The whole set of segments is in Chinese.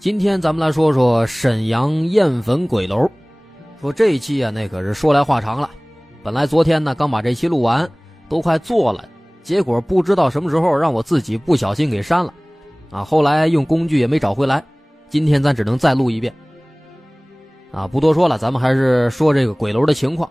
今天咱们来说说沈阳艳粉鬼楼。说这一期啊，那可是说来话长了。本来昨天呢刚把这期录完，都快做了，结果不知道什么时候让我自己不小心给删了，啊，后来用工具也没找回来。今天咱只能再录一遍。啊，不多说了，咱们还是说这个鬼楼的情况。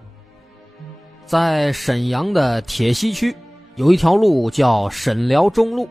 在沈阳的铁西区，有一条路叫沈辽中路，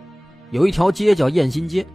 有一条街叫燕新街。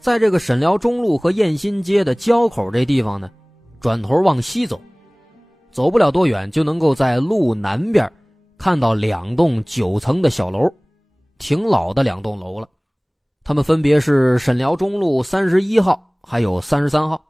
在这个沈辽中路和燕新街的交口这地方呢，转头往西走，走不了多远就能够在路南边看到两栋九层的小楼，挺老的两栋楼了。它们分别是沈辽中路三十一号还有三十三号。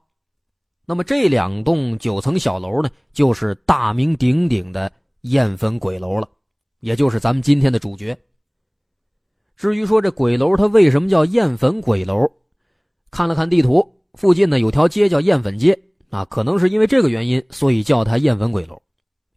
那么这两栋九层小楼呢，就是大名鼎鼎的燕坟鬼楼了，也就是咱们今天的主角。至于说这鬼楼它为什么叫燕坟鬼楼？看了看地图，附近呢有条街叫燕粉街啊，可能是因为这个原因，所以叫它燕粉鬼楼。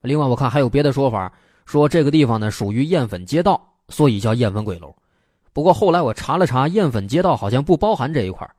另外，我看还有别的说法，说这个地方呢属于燕粉街道，所以叫燕粉鬼楼。不过后来我查了查，燕粉街道好像不包含这一块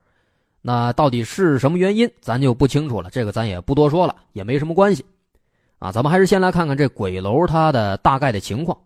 那到底是什么原因，咱就不清楚了。这个咱也不多说了，也没什么关系啊。咱们还是先来看看这鬼楼它的大概的情况。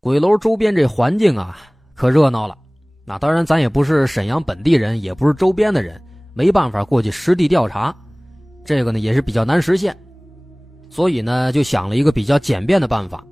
鬼楼周边这环境啊，可热闹了。那当然，咱也不是沈阳本地人，也不是周边的人，没办法过去实地调查，这个呢也是比较难实现，所以呢就想了一个比较简便的办法。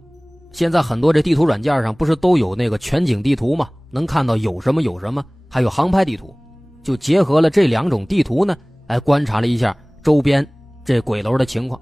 现在很多这地图软件上不是都有那个全景地图吗？能看到有什么有什么，还有航拍地图，就结合了这两种地图呢，来观察了一下周边这鬼楼的情况。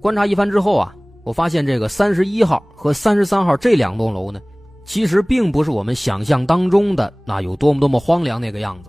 观察一番之后啊，我发现这个三十一号和三十三号这两栋楼呢。其实并不是我们想象当中的那有多么多么荒凉那个样子。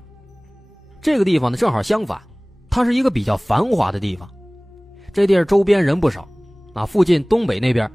这个地方呢，正好相反，它是一个比较繁华的地方。这地儿周边人不少，啊，附近东北那边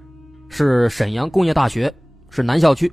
是沈阳工业大学，是南校区。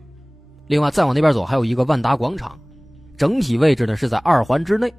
另外再往那边走，还有一个万达广场，整体位置呢是在二环之内。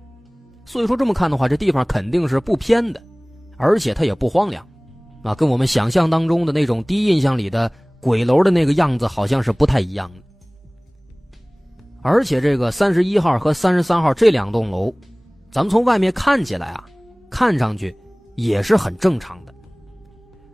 所以说这么看的话，这地方肯定是不偏的，而且它也不荒凉，啊，跟我们想象当中的那种第一印象里的。鬼楼的那个样子好像是不太一样的，而且这个三十一号和三十三号这两栋楼，咱们从外面看起来啊，看上去也是很正常的。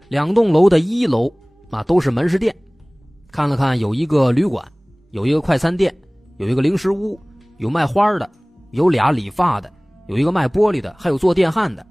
两栋楼的一楼啊都是门市店，看了看有一个旅馆，有一个快餐店，有一个零食屋，有卖花的，有俩理发的，有一个卖玻璃的，还有做电焊的，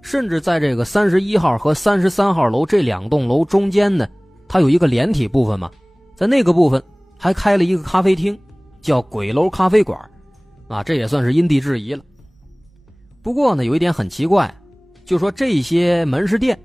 甚至在这个三十一号和三十三号楼这两栋楼中间呢。它有一个连体部分嘛，在那个部分还开了一个咖啡厅，叫鬼楼咖啡馆，啊，这也算是因地制宜了。不过呢，有一点很奇怪，就说这些门市店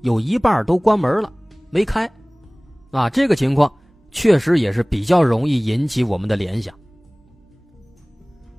有一半都关门了，没开，啊，这个情况确实也是比较容易引起我们的联想。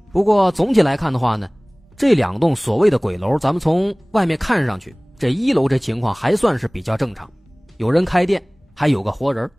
不过总体来看的话呢，这两栋所谓的鬼楼，咱们从外面看上去，这一楼这情况还算是比较正常，有人开店。还有个活人，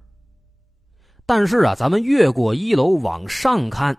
但是啊，咱们越过一楼往上看，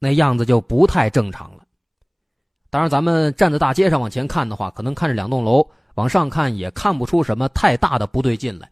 那样子就不太正常了。当然，咱们站在大街上往前看的话，可能看着两栋楼往上看也看不出什么太大的不对劲来。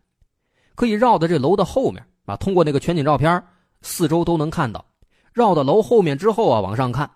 可以绕到这楼的后面啊，通过那个全景照片，四周都能看到。绕到楼后面之后啊，往上看，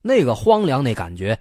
那个荒凉那感觉、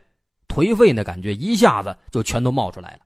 颓废那感觉一下子就全都冒出来了。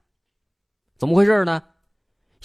怎么回事呢？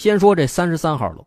先说这三十三号楼，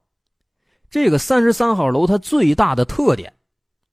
这个三十三号楼它最大的特点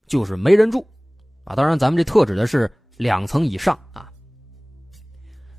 就是没人住，啊，当然咱们这特指的是两层以上啊。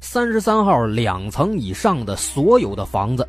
三十三号两层以上的所有的房子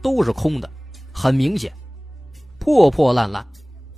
都是空的，很明显，破破烂烂，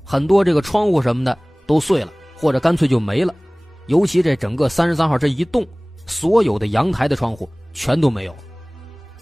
很多这个窗户什么的都碎了，或者干脆就没了。尤其这整个三十三号这一栋，所有的阳台的窗户全都没有。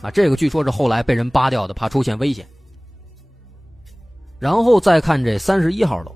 啊，这个据说是后来被人扒掉的，怕出现危险。然后再看这三十一号楼，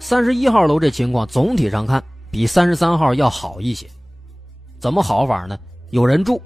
三十一号楼这情况总体上看比三十三号要好一些。怎么好法呢？有人住，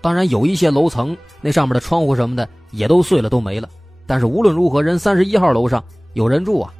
当然有一些楼层那上面的窗户什么的也都碎了，都没了。但是无论如何，人三十一号楼上有人住啊，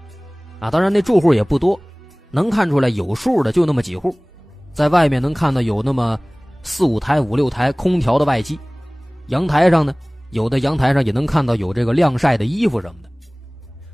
啊，当然那住户也不多，能看出来有数的就那么几户，在外面能看到有那么四五台、五六台空调的外机，阳台上呢，有的阳台上也能看到有这个晾晒的衣服什么的。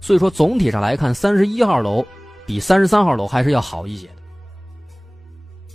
所以说，总体上来看，三十一号楼比三十三号楼还是要好一些的。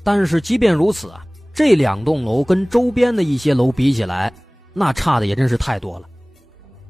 但是即便如此啊，这两栋楼跟周边的一些楼比起来，那差的也真是太多了，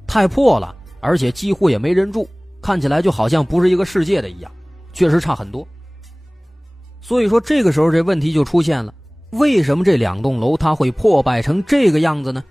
太破了，而且几乎也没人住，看起来就好像不是一个世界的一样，确实差很多。所以说，这个时候这问题就出现了：为什么这两栋楼它会破败成这个样子呢？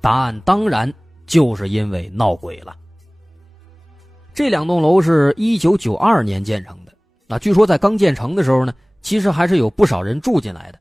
答案当然就是因为闹鬼了。这两栋楼是一九九二年建成的，那据说在刚建成的时候呢，其实还是有不少人住进来的，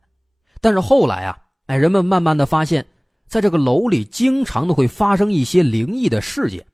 但是后来啊，哎，人们慢慢的发现，在这个楼里经常的会发生一些灵异的事件，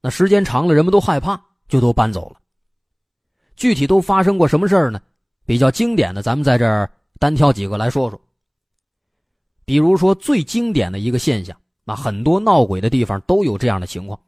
那时间长了，人们都害怕，就都搬走了。具体都发生过什么事儿呢？比较经典的，咱们在这儿单挑几个来说说。比如说最经典的一个现象，那很多闹鬼的地方都有这样的情况。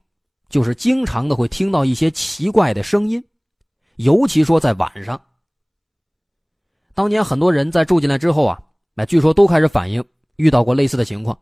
就是经常的会听到一些奇怪的声音，尤其说在晚上。当年很多人在住进来之后啊，那据说都开始反映遇到过类似的情况，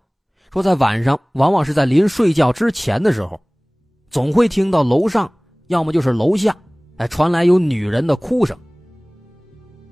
说在晚上，往往是在临睡觉之前的时候，总会听到楼上要么就是楼下，哎传来有女人的哭声。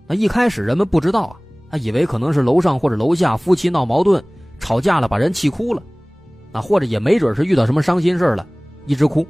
那一开始人们不知道啊，他以为可能是楼上或者楼下夫妻闹矛盾、吵架了，把人气哭了，啊或者也没准是遇到什么伤心事了。一直哭，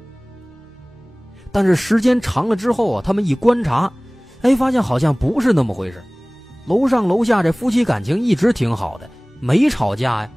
但是时间长了之后啊，他们一观察，哎，发现好像不是那么回事。楼上楼下这夫妻感情一直挺好的，没吵架呀。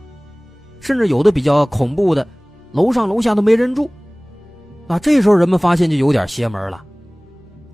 甚至有的比较恐怖的，楼上楼下都没人住。啊，这时候人们发现就有点邪门了。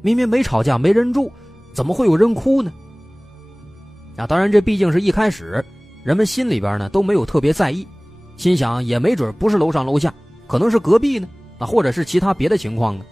明明没吵架，没人住，怎么会有人哭呢？啊，当然这毕竟是一开始，人们心里边呢都没有特别在意，心想也没准不是楼上楼下。可能是隔壁呢，啊，或者是其他别的情况呢，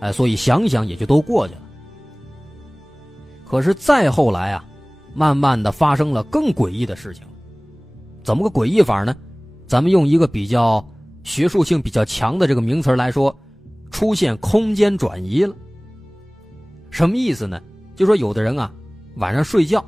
哎，所以想想也就都过去了。可是再后来啊，慢慢的发生了更诡异的事情，怎么个诡异法呢？咱们用一个比较学术性比较强的这个名词来说，出现空间转移了。什么意思呢？就说有的人啊，晚上睡觉，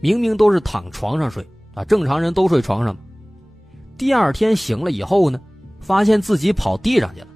明明都是躺床上睡啊，正常人都睡床上，第二天醒了以后呢？发现自己跑地上去了。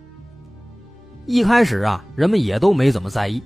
一开始啊，人们也都没怎么在意，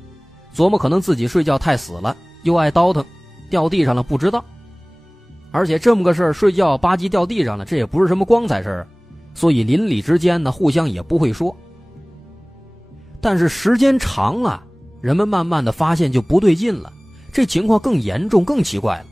琢磨可能自己睡觉太死了，又爱倒腾，掉地上了不知道。而且这么个事儿，睡觉吧唧掉地上了，这也不是什么光彩事儿，所以邻里之间呢，互相也不会说。但是时间长了，人们慢慢的发现就不对劲了，这情况更严重、更奇怪了。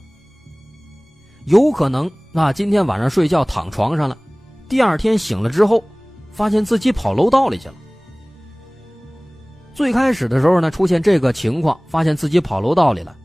有可能那今天晚上睡觉躺床上了。第二天醒了之后，发现自己跑楼道里去了。最开始的时候呢，出现这个情况，发现自己跑楼道里了。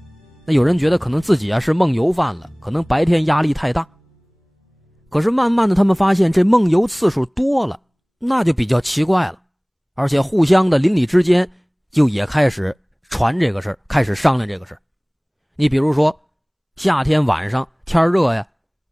那有人觉得可能自己啊是梦游犯了，可能白天压力太大。可是慢慢的，他们发现这梦游次数多了，那就比较奇怪了。而且互相的邻里之间就也开始传这个事开始商量这个事你比如说，夏天晚上天热呀，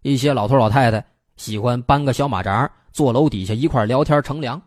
一些老头老太太。喜欢搬个小马扎，坐楼底下一块聊天乘凉。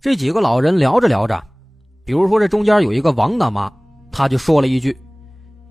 这几个老人聊着聊着，比如说这中间有一个王大妈，她就说了一句：“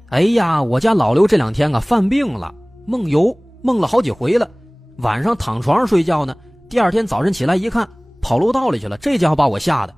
哎呀，我家老刘这两天啊犯病了，梦游梦了好几回了，晚上躺床上睡觉呢，第二天早晨起来一看，跑楼道里去了。这家伙把我吓的。”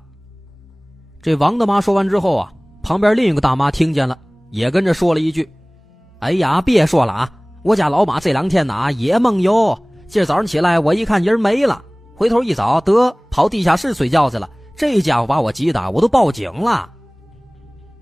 这王大妈说完之后啊，旁边另一个大妈听见了，也跟着说了一句：“哎呀，别说了啊，我家老马这两天呐也梦游。”今儿早上起来，我一看人没了，回头一找，得跑地下室睡觉去了。这家伙把我急的，我都报警了。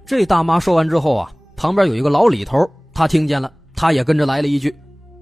这大妈说完之后啊，旁边有一个老李头，他听见了，他也跟着来了一句：“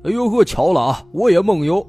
哎呦呵，巧了啊，我也梦游。”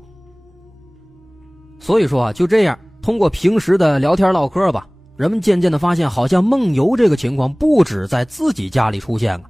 所以说啊，就这样，通过平时的聊天唠嗑吧，人们渐渐的发现，好像梦游这个情况不止在自己家里出现啊，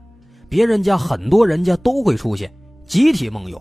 别人家很多人家都会出现集体梦游。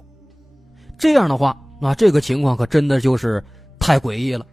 这样的话。那这个情况可真的就是太诡异了。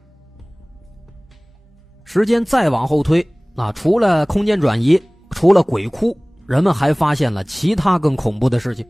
时间再往后推，那除了空间转移，除了鬼哭，人们还发现了其他更恐怖的事情。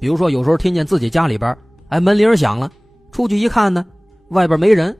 比如说有时候听见自己家里边，哎，门铃响了，出去一看呢，外边没人。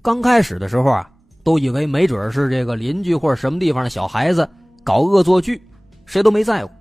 刚开始的时候啊，都以为没准是这个邻居或者什么地方的小孩子搞恶作剧，谁都没在乎。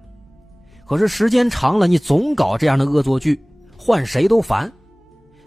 可是时间长了，你总搞这样的恶作剧，换谁都烦。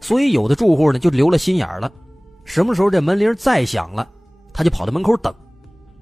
所以有的住户呢就留了心眼了，什么时候这门铃再响了，他就跑到门口等。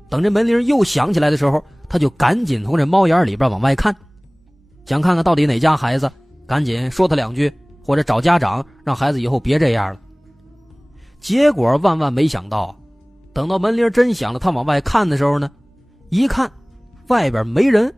等这门铃又响起来的时候，他就赶紧从这猫眼里边往外看，想看看到底哪家孩子，赶紧说他两句，或者找家长让孩子以后别这样了。结果万万没想到，等到门铃真响了，他往外看的时候呢，一看，外边没人。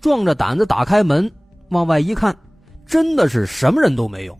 壮着胆子打开门，往外一看，真的是什么人都没有。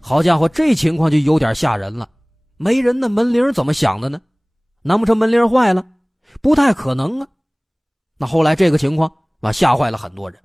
好家伙，这情况就有点吓人了，没人的门铃怎么响的呢？难不成门铃坏了？不太可能啊！那后来这个情况啊，吓坏了很多人。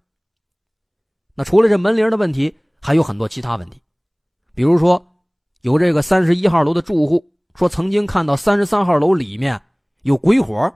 那除了这门铃的问题，还有很多其他问题，比如说，有这个三十一号楼的住户说，曾经看到三十三号楼里面有鬼火，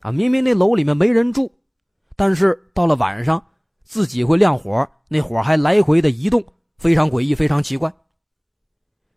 啊，明明那楼里面没人住，但是到了晚上自己会亮火，那火还来回的移动，非常诡异，非常奇怪。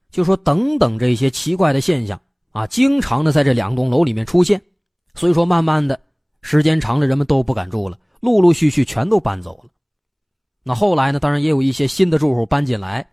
就说等等这些奇怪的现象。啊，经常的在这两栋楼里面出现，所以说慢慢的时间长了，人们都不敢住了，陆陆续续全都搬走了。那后来呢，当然也有一些新的住户搬进来，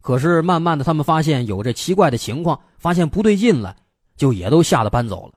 可是慢慢的他们发现有这奇怪的情况，发现不对劲了，就也都吓得搬走了。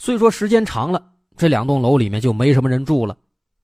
所以说时间长了，这两栋楼里面就没什么人住了，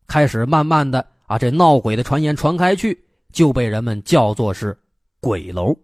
开始慢慢的啊，这闹鬼的传言传开去，就被人们叫做是鬼楼。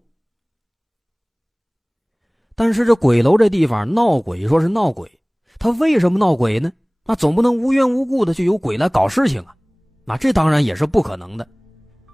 但是这鬼楼这地方闹鬼，说是闹鬼，他为什么闹鬼呢？那总不能无缘无故的就有鬼来搞事情啊，那这当然也是不可能的。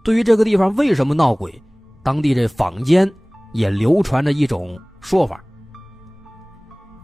对于这个地方为什么闹鬼，当地这坊间也流传着一种说法。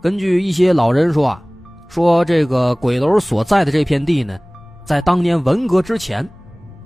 根据一些老人说啊，说这个鬼楼所在的这片地呢，在当年文革之前，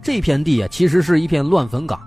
这片地啊其实是一片乱坟岗，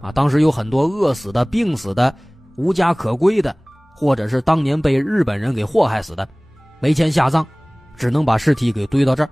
啊，当时有很多饿死的、病死的、无家可归的。或者是当年被日本人给祸害死的，没钱下葬，只能把尸体给堆到这儿，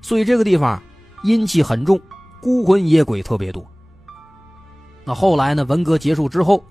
所以这个地方阴气很重，孤魂野鬼特别多。那后来呢？文革结束之后，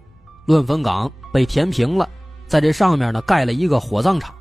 乱坟岗被填平了，在这上面呢盖了一个火葬场。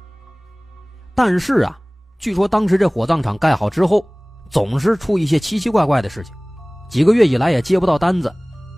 但是啊，据说当时这火葬场盖好之后，总是出一些奇奇怪怪的事情，几个月以来也接不到单子。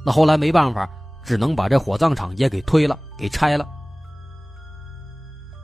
那后来没办法，只能把这火葬场也给推了，给拆了。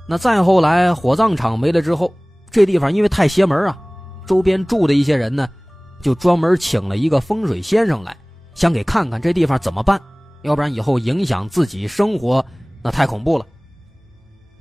那再后来，火葬场没了之后，这地方因为太邪门啊，周边住的一些人呢，就专门请了一个风水先生来，想给看看这地方怎么办，要不然以后影响自己生活，那太恐怖了。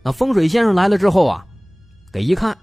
那风水先生来了之后啊，给一看，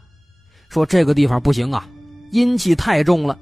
说这个地方不行啊，阴气太重了，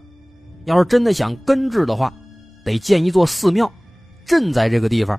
要是真的想根治的话，得建一座寺庙，镇在这个地方，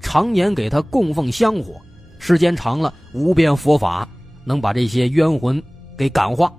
常年给他供奉香火。时间长了，无边佛法能把这些冤魂给感化。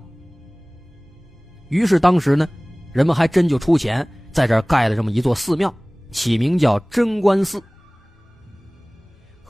于是当时呢，人们还真就出钱在这儿盖了这么一座寺庙，起名叫贞观寺。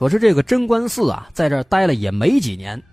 可是这个贞观寺啊，在这儿待了也没几年。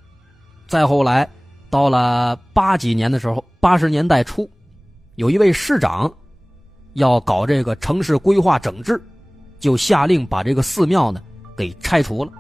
再后来，到了八几年的时候，八十年代初，有一位市长要搞这个城市规划整治，就下令把这个寺庙呢给拆除了。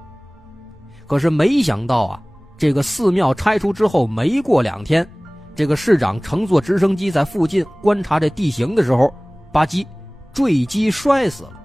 可是没想到啊，这个寺庙拆除之后，没过两天，这个市长乘坐直升机在附近观察这地形的时候，吧唧，坠机摔死了。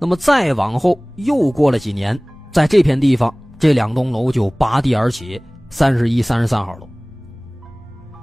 那么再往后又过了几年，在这片地方，这两栋楼就拔地而起，三十一、三十三号楼。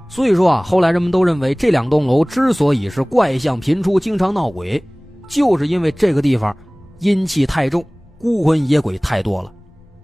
所以说啊，后来人们都认为这两栋楼之所以是怪象频出、经常闹鬼，就是因为这个地方阴气太重，孤魂野鬼太多了。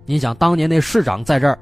你想当年那市长在这儿，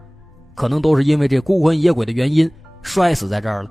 可能都是因为这孤魂野鬼的原因摔死在这儿了。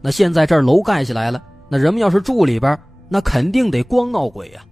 那现在这儿楼盖起来了，那人们要是住里边，那肯定得光闹鬼呀。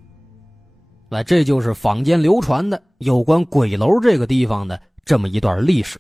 那这就是坊间流传的有关鬼楼这个地方的这么一段历史。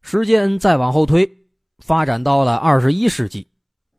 时间再往后推，发展到了二十一世纪。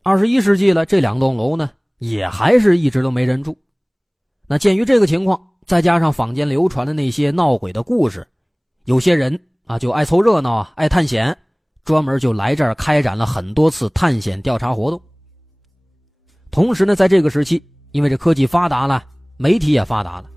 二十一世纪了，这两栋楼呢，也还是一直都没人住。那鉴于这个情况，再加上坊间流传的那些闹鬼的故事，有些人啊就爱凑热闹啊，爱探险，专门就来这儿开展了很多次探险调查活动。同时呢，在这个时期，因为这科技发达了，媒体也发达了，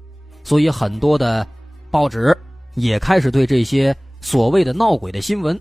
所以很多的报纸也开始对这些所谓的闹鬼的新闻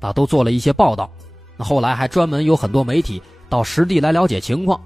啊都做了一些报道。那后来还专门有很多媒体到实地来了解情况，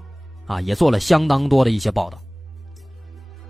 啊，也做了相当多的一些报道。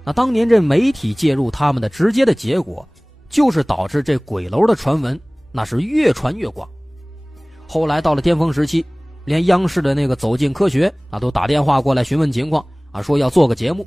那当年这媒体介入他们的直接的结果，就是导致这鬼楼的传闻那是越传越广。后来到了巅峰时期，连央视的那个《走进科学》啊都打电话过来询问情况啊，说要做个节目。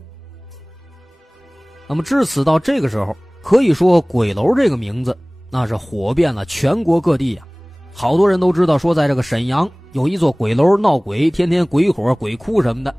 那么至此到这个时候，可以说“鬼楼”这个名字那是火遍了全国各地呀。好多人都知道说，在这个沈阳有一座鬼楼闹鬼，天天鬼火、鬼哭什么的，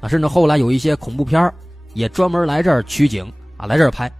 啊，甚至后来有一些恐怖片也专门来这儿取景啊，来这儿拍。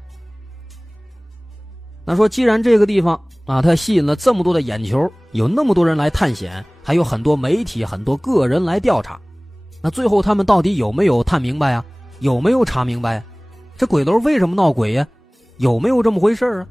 那说，既然这个地方啊，它吸引了这么多的眼球，有那么多人来探险，还有很多媒体、很多个人来调查，那最后他们到底有没有探明白呀？有没有查明白呀？这鬼楼为什么闹鬼呀？有没有这么回事啊？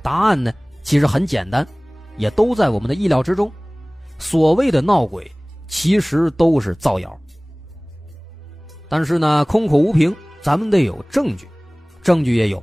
答案呢，其实很简单，也都在我们的意料之中。所谓的闹鬼，其实都是造谣。但是呢，空口无凭，咱们得有证据，证据也有。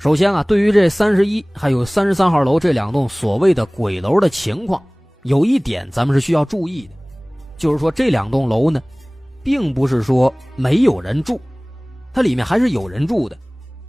首先啊，对于这三十一还有三十三号楼这两栋所谓的鬼楼的情况，有一点咱们是需要注意的，就是说这两栋楼呢，并不是说没有人住，它里面还是有人住的。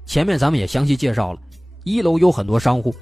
前面咱们也详细介绍了，一楼有很多商户，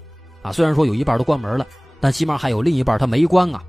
啊，虽然说有一半都关门了，但起码还有另一半它没关啊。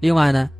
另外呢，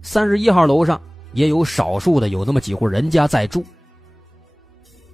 三十一号楼上。也有少数的有那么几户人家在住，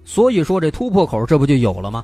所以说这突破口这不就有了吗？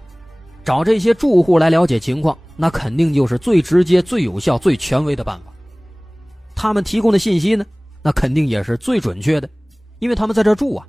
找这些住户来了解情况，那肯定就是最直接、最有效、最权威的办法。他们提供的信息呢，那肯定也是最准确的，因为他们在这住啊。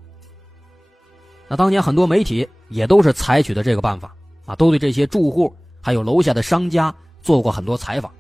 那当年很多媒体也都是采取的这个办法啊，都对这些住户还有楼下的商家做过很多采访。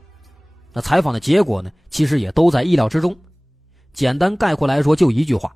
那采访的结果呢，其实也都在意料之中。简单概括来说，就一句话：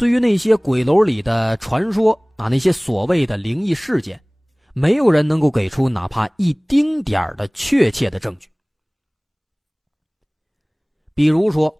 对于那些鬼楼里的传说啊，那些所谓的灵异事件，没有人能够给出哪怕一丁点儿的确切的证据。比如说，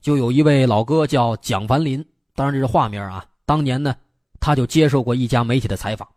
就有一位老哥叫蒋凡林，当然这是化名啊。当年呢，他就接受过一家媒体的采访。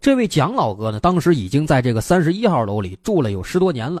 这位蒋老哥呢，当时已经在这个三十一号楼里住了有十多年了，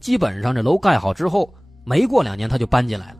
基本上这楼盖好之后。没过两年，他就搬进来了。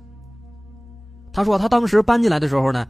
他说，他当时搬进来的时候呢，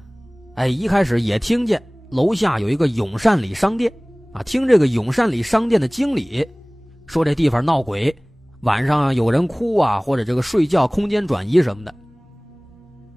哎，一开始也听见楼下有一个永善里商店，啊，听这个永善里商店的经理说这地方闹鬼，晚上有人哭啊，或者这个睡觉空间转移什么的。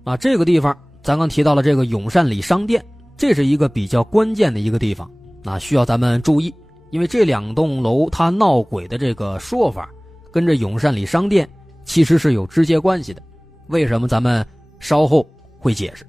啊，这个地方咱刚提到了这个永善里商店，这是一个比较关键的一个地方，啊，需要咱们注意，因为这两栋楼它闹鬼的这个说法，跟这永善里商店。其实是有直接关系的，为什么咱们稍后会解释？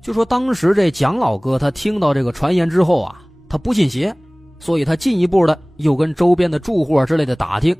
就说当时这蒋老哥他听到这个传言之后啊，他不信邪，所以他进一步的又跟周边的住户之类的打听，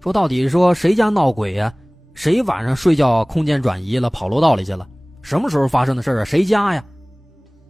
说到底说谁家闹鬼呀？谁晚上睡觉空间转移了，跑楼道里去了？什么时候发生的事啊？谁家呀？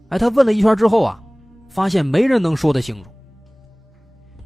哎，他问了一圈之后啊，发现没人能说得清楚，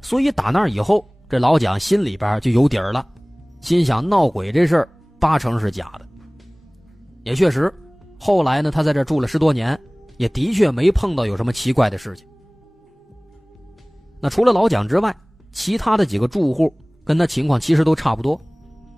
所以打那以后，这老蒋心里边就有底儿了。心想闹鬼这事儿八成是假的，也确实，后来呢，他在这住了十多年，也的确没碰到有什么奇怪的事情。那除了老蒋之外，其他的几个住户跟他情况其实都差不多，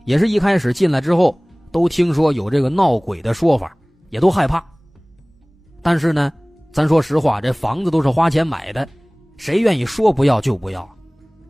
也是一开始进来之后都听说有这个闹鬼的说法，也都害怕。但是呢，咱说实话，这房子都是花钱买的，谁愿意说不要就不要？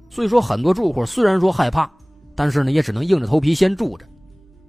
所以说，很多住户虽然说害怕。但是呢，也只能硬着头皮先住着，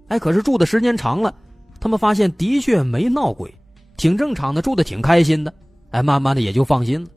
哎，可是住的时间长了，他们发现的确没闹鬼，挺正常的，住的挺开心的，哎，慢慢的也就放心了。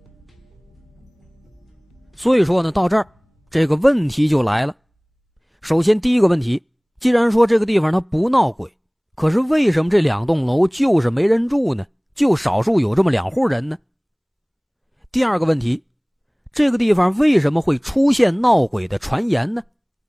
所以说呢，到这儿这个问题就来了。首先第一个问题，既然说这个地方它不闹鬼，可是为什么这两栋楼就是没人住呢？就少数有这么两户人呢？第二个问题，这个地方为什么会出现闹鬼的传言呢？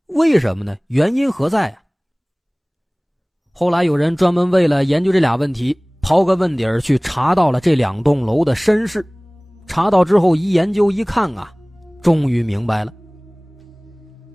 为什么呢？原因何在啊？后来有人专门为了研究这俩问题刨个问底儿去查到了这两栋楼的身世。查到之后一研究一看啊，终于明白了。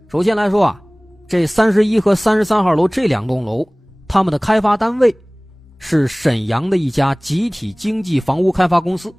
首先来说啊，这三十一和三十三号楼这两栋楼，他们的开发单位是沈阳的一家集体经济房屋开发公司。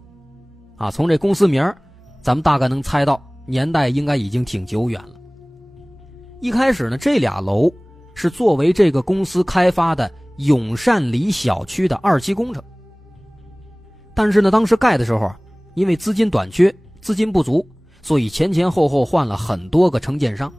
啊，从这公司名咱们大概能猜到年代应该已经挺久远了。一开始呢，这俩楼是作为这个公司开发的永善里小区的二期工程。但是呢，当时盖的时候啊，因为资金短缺、资金不足，所以前前后后换了很多个承建商，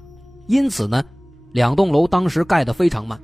因此呢，两栋楼当时盖的非常慢，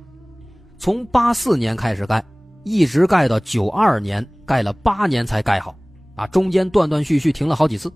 从八四年开始盖，一直盖到九二年，盖了八年才盖好。啊，中间断断续续停了好几次，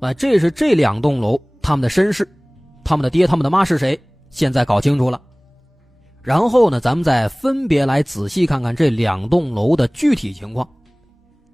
啊，这是这两栋楼他们的身世，他们的爹他们的妈是谁？现在搞清楚了，然后呢，咱们再分别来仔细看看这两栋楼的具体情况。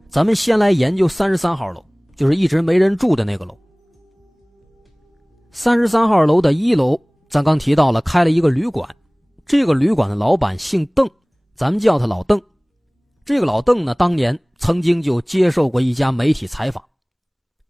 咱们先来研究三十三号楼，就是一直没人住的那个楼。三十三号楼的一楼，咱刚提到了开了一个旅馆，这个旅馆的老板姓邓，咱们叫他老邓。这个老邓呢，当年。曾经就接受过一家媒体采访，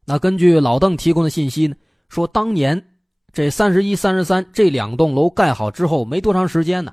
那根据老邓提供的信息呢，说当年这三十一、三十三这两栋楼盖好之后没多长时间呢，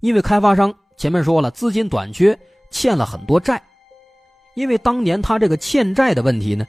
因为开发商前面说了资金短缺，欠了很多债，因为当年他这个欠债的问题呢，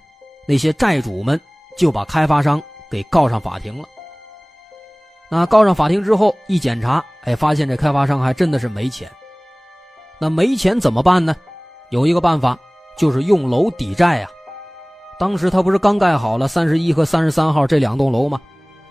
那些债主们就把开发商给告上法庭了。那告上法庭之后一检查，哎，发现这开发商还真的是没钱。那没钱怎么办呢？有一个办法，就是用楼抵债呀。当时他不是刚盖好了三十一和三十三号这两栋楼吗？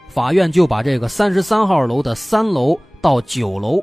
法院就把这个三十三号楼的三楼到九楼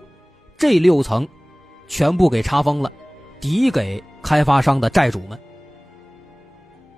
这六层全部给查封了，抵给开发商的债主们。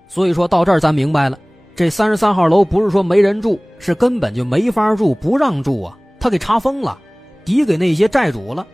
所以说到这儿，咱明白了，这三十三号楼不是说没人住，是根本就没法住，不让住啊，他给查封了，抵给那些债主了，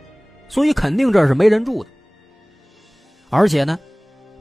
所以肯定这是没人住的。而且呢，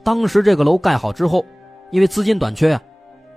当时这个楼盖好之后，因为资金短缺啊，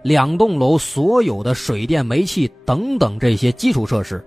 两栋楼所有的水电煤气等等这些基础设施，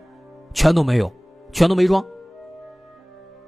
全都没有，全都没装。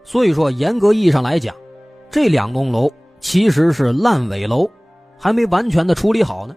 所以说，严格意义上来讲，这两栋楼其实是烂尾楼，还没完全的处理好呢。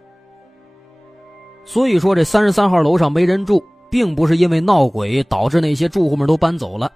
所以说，这三十三号楼上没人住，并不是因为闹鬼导致那些住户们都搬走了，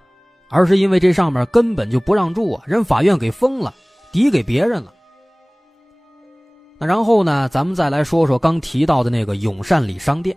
而是因为这上面根本就不让住啊，人法院给封了。抵给别人了。那然后呢？咱们再来说说刚提到的那个永善里商店。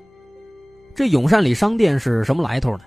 这永善里商店是什么来头呢？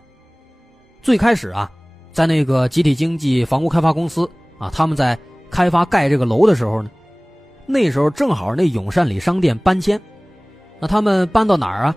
最开始啊，在那个集体经济房屋开发公司啊，他们在开发盖这个楼的时候呢，那时候正好那永善里商店搬迁，那他们搬到哪儿啊？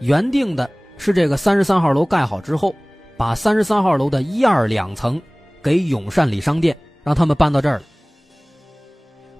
原定的是这个三十三号楼盖好之后，把三十三号楼的一二两层给永善里商店，让他们搬到这儿了。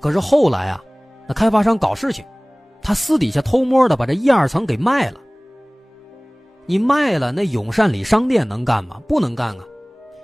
可是后来啊，那开发商搞事情，他私底下偷摸的把这一二层给卖了。你卖了，那永善里商店能干吗？不能干啊！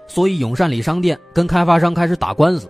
所以永善里商店跟开发商开始打官司，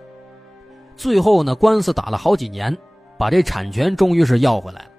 最后呢，官司打了好几年，把这产权终于是要回来了。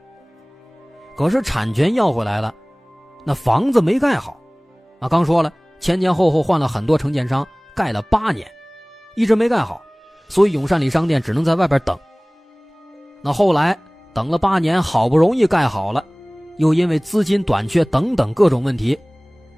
可是产权要回来了，那房子没盖好，啊，刚说了，前前后后换了很多承建商，盖了八年，一直没盖好。所以永善里商店只能在外边等。那后来等了八年，好不容易盖好了，又因为资金短缺等等各种问题，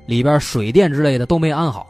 里边水电之类的都没安好，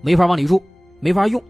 没法往里住，没法用。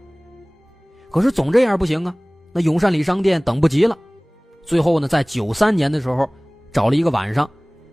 可是总这样不行啊！那永善里商店等不及了，最后呢，在九三年的时候，找了一个晚上，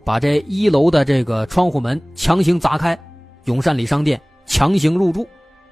把这一楼的这个窗户门强行砸开，永善里商店强行入住。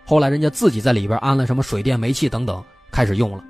后来人家自己在里边安了什么水电煤气等等。开始用了。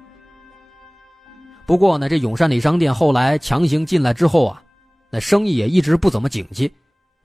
不过呢，这永善里商店后来强行进来之后啊，那生意也一直不怎么景气，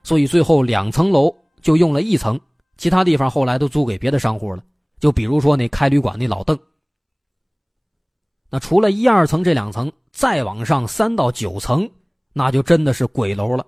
所以最后两层楼就用了一层，其他地方后来都租给别的商户了。就比如说那开旅馆那老邓。那除了一二层这两层，再往上三到九层，那就真的是鬼楼了。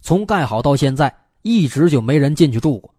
从盖好到现在，一直就没人进去住过。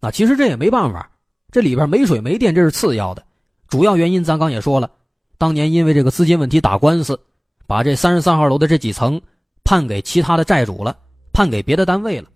那其实这也没办法，这里边没水没电，这是次要的。主要原因咱刚也说了，当年因为这个资金问题打官司，把这三十三号楼的这几层判给其他的债主了，判给别的单位了。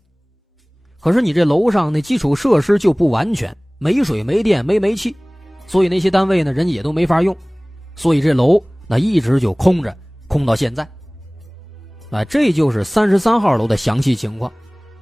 可是你这楼上那基础设施就不完全，没水没电没煤气，所以那些单位呢，人家也都没法用，所以这楼那一直就空着，空到现在。啊，这就是三十三号楼的详细情况。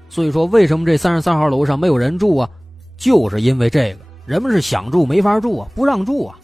所以说，为什么这三十三号楼上没有人住啊？就是因为这个，人们是想住没法住啊，不让住啊。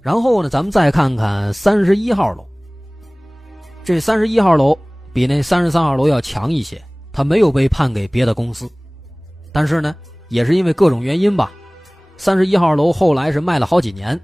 然后呢，咱们再看看三十一号楼。这三十一号楼比那三十三号楼要强一些，它没有被判给别的公司，但是呢，也是因为各种原因吧。三十一号楼后来是卖了好几年，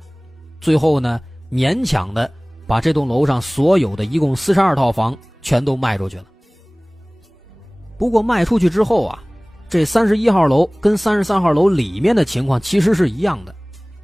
最后呢，勉强的把这栋楼上所有的一共四十二套房全都卖出去了。不过卖出去之后啊，这三十一号楼跟三十三号楼里面的情况其实是一样的，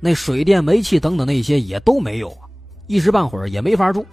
那水电煤气等等那些也都没有啊，一时半会儿也没法住。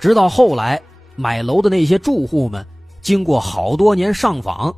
直到后来买楼的那些住户们，经过好多年上访，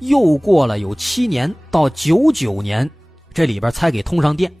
又过了有七年到九九年。这里边才给通上电。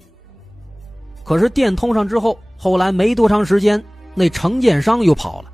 可是电通上之后，后来没多长时间，那承建商又跑了。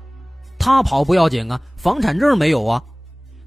他跑不要紧啊，房产证没有啊，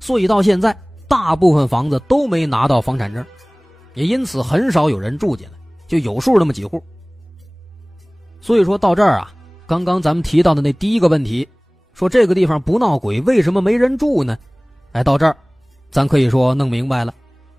所以到现在大部分房子都没拿到房产证，也因此很少有人住进来，就有数那么几户。所以说到这儿啊，刚刚咱们提到的那第一个问题，说这个地方不闹鬼，为什么没人住呢？哎，到这儿，咱可以说弄明白了。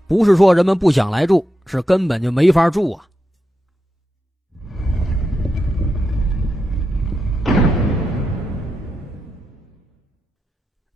不是说人们不想来住，是根本就没法住啊。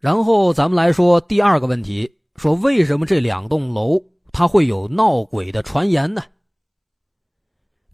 然后咱们来说第二个问题，说为什么这两栋楼它会有闹鬼的传言呢？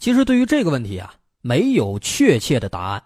其实对于这个问题啊，没有确切的答案。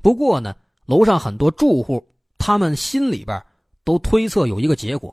不过呢，楼上很多住户他们心里边都推测有一个结果。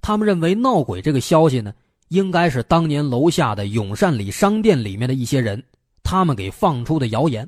他们认为闹鬼这个消息呢，应该是当年楼下的永善里商店里面的一些人，他们给放出的谣言。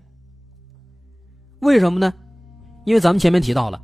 为什么呢？因为咱们前面提到了，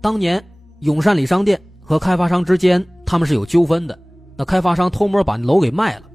当年永善里商店和开发商之间他们是有纠纷的，那开发商偷摸把楼给卖了，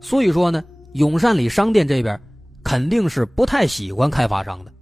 所以说呢，永善里商店这边肯定是不太喜欢开发商的。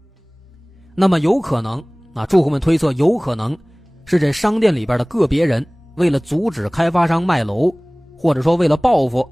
那么有可能啊，住户们推测，有可能是这商店里边的个别人。为了阻止开发商卖楼，或者说为了报复，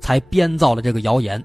才编造了这个谣言。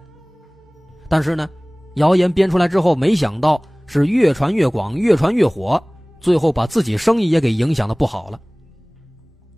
但是呢，谣言编出来之后，没想到是越传越广，越传越火，最后把自己生意也给影响的不好了。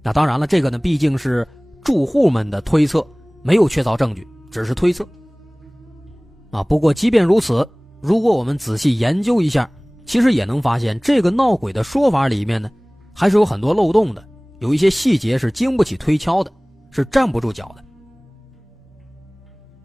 那当然了，这个呢毕竟是住户们的推测，没有确凿证据，只是推测。啊，不过即便如此，如果我们仔细研究一下，其实也能发现这个闹鬼的说法里面呢，还是有很多漏洞的。有一些细节是经不起推敲的，是站不住脚的。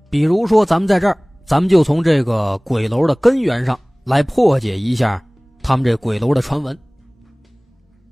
比如说，咱们在这儿，咱们就从这个鬼楼的根源上来破解一下他们这鬼楼的传闻。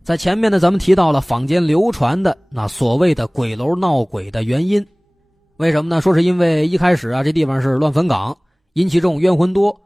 在前面呢，咱们提到了坊间流传的那所谓的鬼楼闹鬼的原因，为什么呢？说是因为一开始啊，这地方是乱坟岗，阴气重，冤魂多。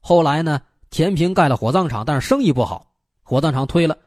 后来呢，填平盖了火葬场，但是生意不好，火葬场推了，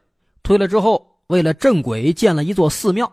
推了之后。为了镇鬼，建了一座寺庙，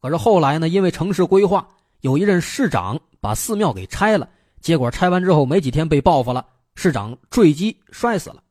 可是后来呢，因为城市规划，有一任市长把寺庙给拆了，结果拆完之后没几天被报复了，市长坠机摔死了。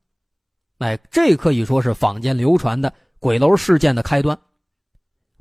哎，这可以说是坊间流传的鬼楼事件的开端。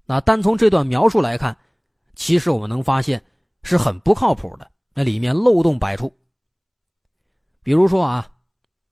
那单从这段描述来看，其实我们能发现是很不靠谱的，那里面漏洞百出。比如说啊，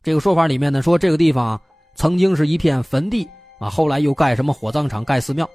这个说法里面呢说这个地方曾经是一片坟地。啊，后来又盖什么火葬场、盖寺庙，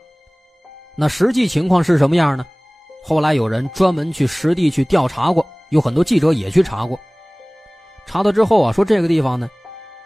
那实际情况是什么样呢？后来有人专门去实地去调查过，有很多记者也去查过。查到之后啊，说这个地方呢，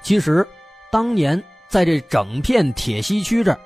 其实当年在这整片铁西区这儿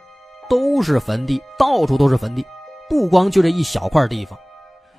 都是坟地，到处都是坟地，不光就这一小块地方。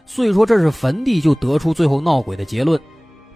所以说这是坟地，就得出最后闹鬼的结论，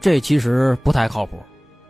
这其实不太靠谱。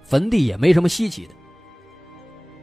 坟地也没什么稀奇的。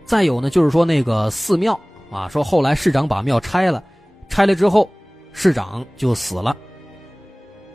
再有呢，就是说那个寺庙啊，说后来市长把庙拆了，拆了之后，市长就死了。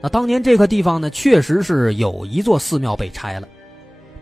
那当年这个地方呢，确实是有一座寺庙被拆了，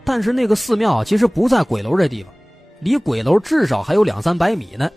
但是那个寺庙其实不在鬼楼这地方，离鬼楼至少还有两三百米呢，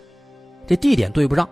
这地点对不上，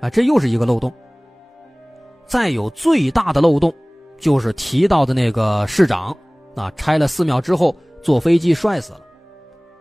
啊，这又是一个漏洞。再有最大的漏洞，就是提到的那个市长，啊，拆了寺庙之后坐飞机摔死了。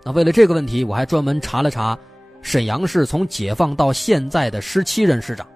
那为了这个问题，我还专门查了查沈阳市从解放到现在的十七任市长。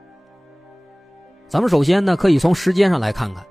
咱们首先呢，可以从时间上来看看，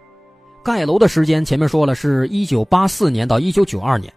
盖楼的时间前面说了是一九八四年到一九九二年，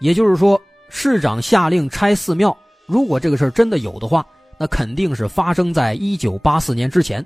也就是说市长下令拆寺庙，如果这个事儿真的有的话，那肯定是发生在一九八四年之前。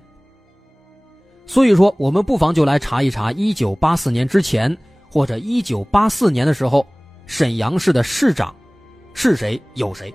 所以说，我们不妨就来查一查一九八四年之前或者一九八四年的时候，沈阳市的市长是谁有谁。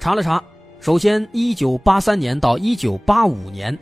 查了查，首先一九八三年到一九八五年，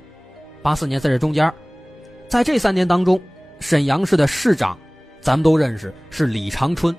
八四年在这中间。在这三年当中，沈阳市的市长，咱们都认识是李长春，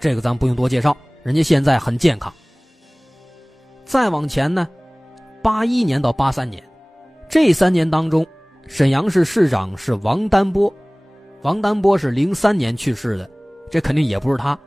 这个咱不用多介绍，人家现在很健康。再往前呢，八一年到八三年，这三年当中，沈阳市市长是王丹波，王丹波是零三年去世的，这肯定也不是他，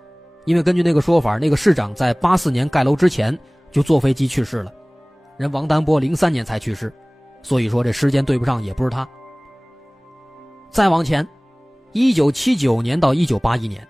因为根据那个说法，那个市长在八四年盖楼之前就坐飞机去世了，人王丹波零三年才去世，所以说这时间对不上，也不是他。再往前，一九七九年到一九八一年，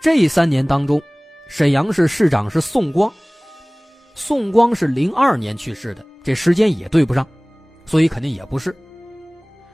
这三年当中，沈阳市市长是宋光。宋光是零二年去世的，这时间也对不上，所以肯定也不是。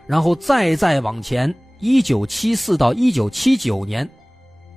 然后再再往前，一九七四到一九七九年，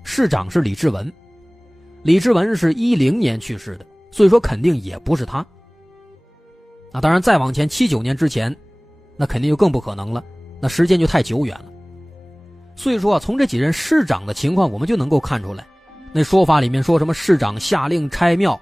市长是李志文。李志文是一零年去世的，所以说肯定也不是他。那当然，再往前七九年之前，那肯定就更不可能了。那时间就太久远了，所以说啊，从这几任市长的情况，我们就能够看出来，那说法里面说什么市长下令拆庙，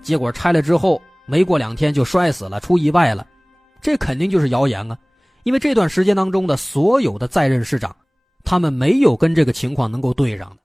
结果拆了之后没过两天就摔死了，出意外了，这肯定就是谣言啊！因为这段时间当中的所有的在任市长，他们没有跟这个情况能够对上的。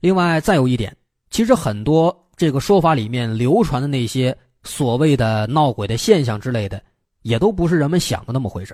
另外，再有一点，其实很多这个说法里面流传的那些所谓的闹鬼的现象之类的。也都不是人们想的那么回事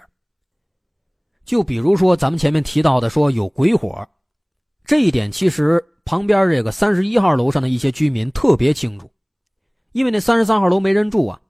就比如说咱们前面提到的，说有鬼火，这一点其实旁边这个三十一号楼上的一些居民特别清楚，因为那三十三号楼没人住啊，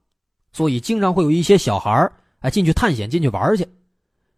所以经常会有一些小孩哎进去探险、进去玩去，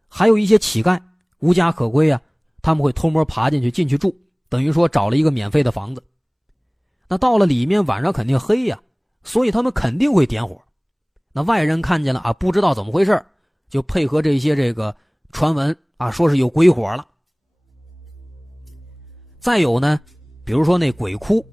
还有一些乞丐无家可归啊，他们会偷摸爬进去进去住，等于说找了一个免费的房子。那到了里面晚上肯定黑呀，所以他们肯定会点火。那外人看见了啊，不知道怎么回事就配合这些这个传闻啊，说是有鬼火了。再有呢，比如说那鬼哭，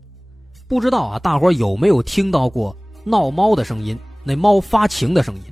不知道啊，大伙有没有听到过闹猫的声音？那猫发情的声音。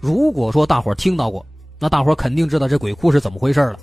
如果说大伙听到过，那大伙肯定知道这鬼哭是怎么回事了。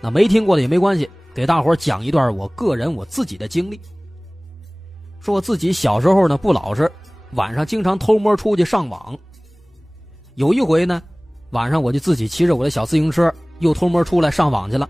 那没听过的也没关系，给大伙讲一段我个人我自己的经历。说我自己小时候呢不老实。晚上经常偷摸出去上网。有一回呢，晚上我就自己骑着我的小自行车，又偷摸出来上网去了。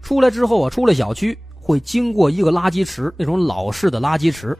出来之后啊，出了小区会经过一个垃圾池，那种老式的垃圾池。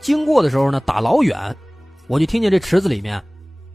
经过的时候呢，打老远，我就听见这池子里面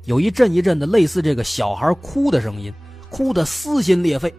有一阵一阵的类似这个小孩哭的声音，哭得撕心裂肺。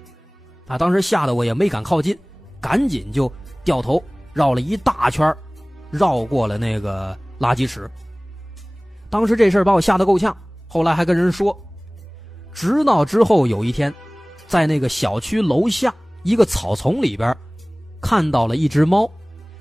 啊，当时吓得我也没敢靠近，赶紧就掉头绕了一大圈，绕过了那个。垃圾池。当时这事儿把我吓得够呛，后来还跟人说，直到之后有一天，在那个小区楼下一个草丛里边，看到了一只猫，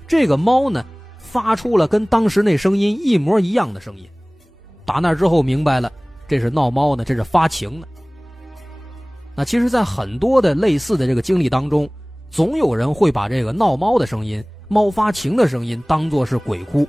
这个猫呢发出了跟当时那声音一模一样的声音，打那之后明白了，这是闹猫呢，这是发情呢。那其实，在很多的类似的这个经历当中，总有人会把这个闹猫的声音、猫发情的声音当做是鬼哭。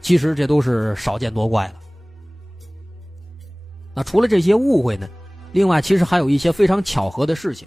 其实这都是少见多怪了。那除了这些误会呢？另外，其实还有一些非常巧合的事情。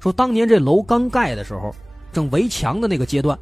说当年这楼刚盖的时候，正围墙的那个阶段，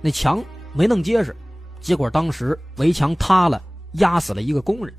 那墙没弄结实，结果当时围墙塌了，压死了一个工人。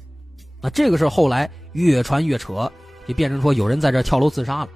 那这个事后来越传越扯，就变成说有人在这跳楼自杀了。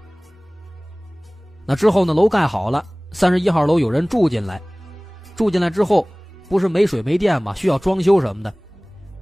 那之后呢，楼盖好了，三十一号楼有人住进来，住进来之后。不是没水没电吗？需要装修什么的。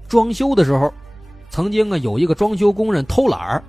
装修的时候，曾经啊有一个装修工人偷懒儿，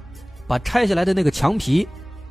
把拆下来的那个墙皮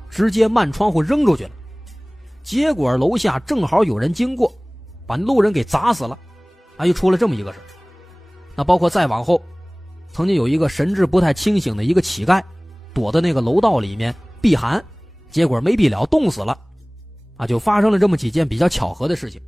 直接漫窗户扔出去了。结果楼下正好有人经过，把路人给砸死了。啊，又出了这么一个事那包括再往后，曾经有一个神志不太清醒的一个乞丐，躲在那个楼道里面避寒，结果没避了，冻死了。啊，就发生了这么几件比较巧合的事情。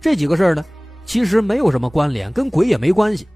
这几个事儿呢？其实没有什么关联，跟鬼也没关系。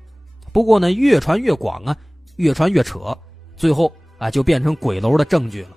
不过呢，越传越广啊，越传越扯，最后啊，就变成鬼楼的证据了。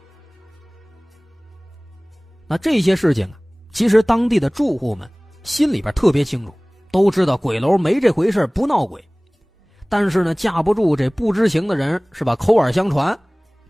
那这些事情啊，其实当地的住户们心里边特别清楚，都知道鬼楼没这回事，不闹鬼。但是呢，架不住这不知情的人是吧？口耳相传，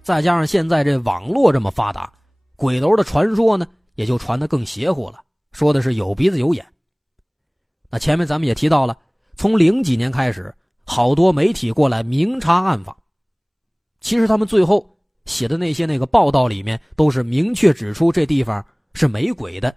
再加上现在这网络这么发达，鬼楼的传说呢也就传得更邪乎了，说的是有鼻子有眼。那前面咱们也提到了，从零几年开始，好多媒体过来明察暗访，其实他们最后写的那些那个报道里面都是明确指出这地方是没鬼的，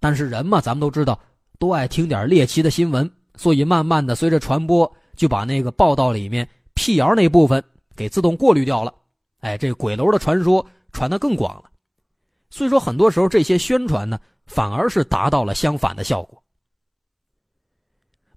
但是人嘛，咱们都知道都爱听点猎奇的新闻，所以慢慢的随着传播。就把那个报道里面辟谣那部分给自动过滤掉了，哎，这鬼楼的传说传得更广了。所以说，很多时候这些宣传呢，反而是达到了相反的效果。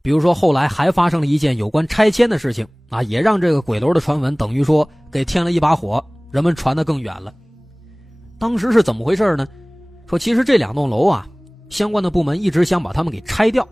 比如说，后来还发生了一件有关拆迁的事情啊，也让这个鬼楼的传闻等于说给添了一把火，人们传得更远了。当时是怎么回事呢？说其实这两栋楼啊，相关的部门一直想把它们给拆掉，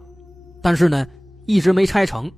但是呢，一直没拆成。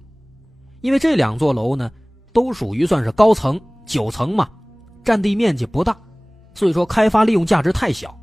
因为这两座楼呢，都属于算是高层九层嘛，占地面积不大，所以说开发利用价值太小。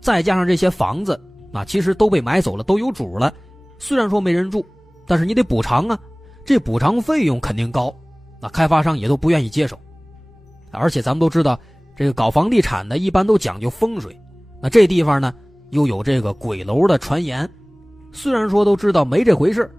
再加上这些房子啊，其实都被买走了，都有主了。虽然说没人住，但是你得补偿啊，这补偿费用肯定高，那开发商也都不愿意接手。而且咱们都知道，这个搞房地产的一般都讲究风水，那这地方呢又有这个鬼楼的传言，虽然说都知道没这回事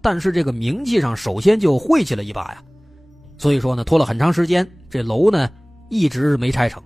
但是这个名气上首先就晦气了一把呀，所以说呢，拖了很长时间，这楼呢一直没拆成。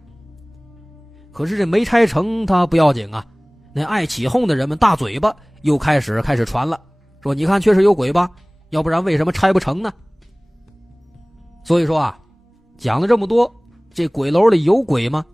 可是这没拆成它不要紧啊，那爱起哄的人们大嘴巴又开始开始传了，说你看确实有鬼吧，要不然为什么拆不成呢？所以说啊，讲了这么多，这鬼楼里有鬼吗？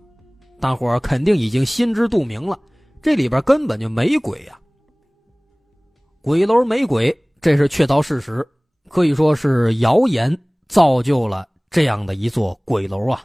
大伙肯定已经心知肚明了，这里边根本就没鬼呀，鬼楼没鬼。这是确凿事实，可以说是谣言造就了这样的一座鬼楼啊。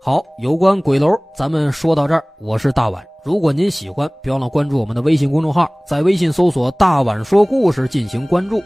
好，有关鬼楼，咱们说到这儿。我是大碗，如果您喜欢，别忘了关注我们的微信公众号，在微信搜索“大碗说故事”进行关注。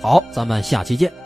好，咱们下期见。